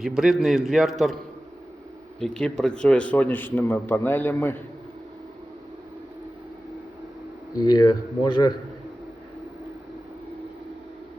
Гібридний інвертор, який працює сонячними панелями і може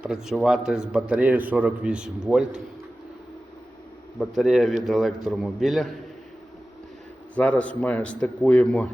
працювати з батареєю 48 вольт. Батарея від електромобіля. Зараз ми стикуємо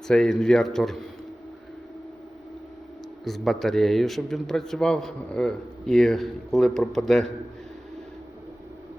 цей інвертор з батареєю, щоб він працював. Е, І коли пропаде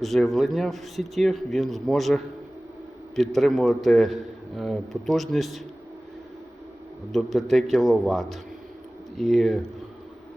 живлення в сіті, він зможе підтримувати е, потужність до 5 кВт. І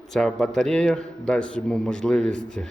ця батарея дасть йому можливість е,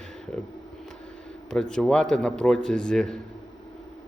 працювати на протязі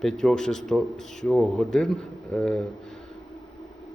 5-6 годин е,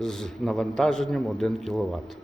з навантаженням 1 кВт.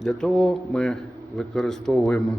Для того ми використовуємо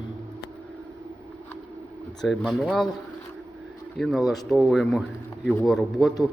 цей мануал і налаштовуємо його роботу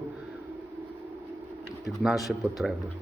під наші потреби.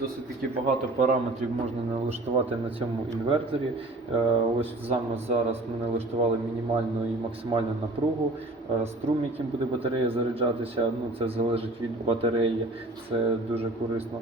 Досить таки багато параметрів можна налаштувати на цьому інверторі. Е, Ось саме зараз ми налаштували мінімальну і максимальну напругу. Е, Струм, яким буде батарея заряджатися, ну це залежить від батареї, це дуже корисно.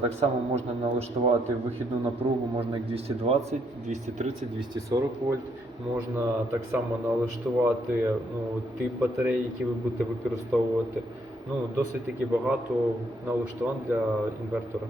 Так само можна налаштувати вихідну напругу, можна як 220, 230, 240 вольт. Можна так само налаштувати ну, тип батареї, які ви будете використовувати. Ну, досить таки багато налаштувань для інвертора.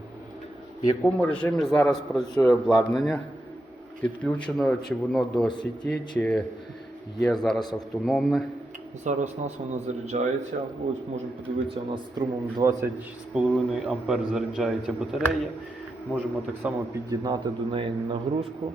В якому режимі зараз працює обладнання? Підключено, чи воно до сіті, чи є зараз автономне? Зараз у нас воно заряджається. Ось можемо подивитися, у нас струмом 20,5 ампер заряджається батарея. Можемо так само під'єднати до неї нагрузку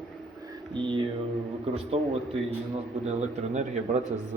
і е, використовувати, і у нас буде електроенергія брати з,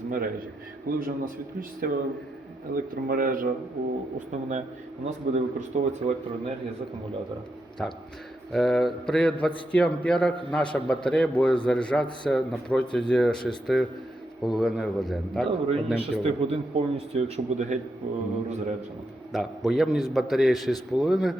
з мережі. Коли вже у нас відключиться електромережа основне, у нас буде використовуватися електроенергія з акумулятора. Так. Е, При 20 амперах наша батарея буде заряджатися на протязі 6,5 годин. Так? Да, в районі 6 кіловат. годин повністю, якщо буде геть е, розряджена. Да, бо ємність батареї 6,5,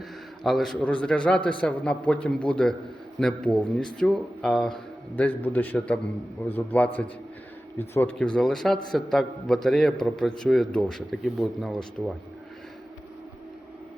але ж розряджатися вона потім буде не повністю, а десь буде ще там за 20% залишатися, так батарея пропрацює довше. Такі будуть налаштування.